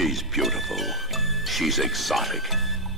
She's beautiful. She's exotic.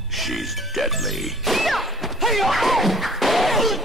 She's deadly.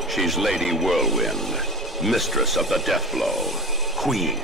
She's Lady Whirlwind, mistress of the death blow, queen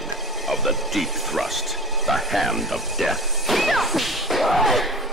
of the deep thrust, the hand of death.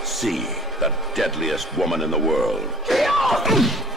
See the deadliest woman in the world.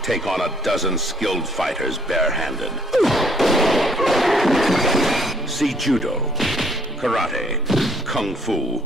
Take on a dozen skilled fighters barehanded. See judo, karate, kung fu,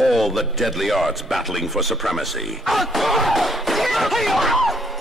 all the deadly arts battling for supremacy.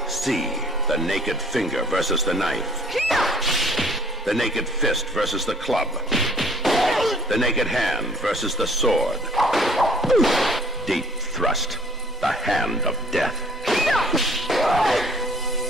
See the naked finger versus the knife. The naked fist versus the club. The naked hand versus the sword. Deep thrust, the hand of death.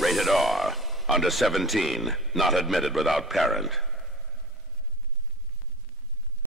Rated R, under 17, not admitted without parent.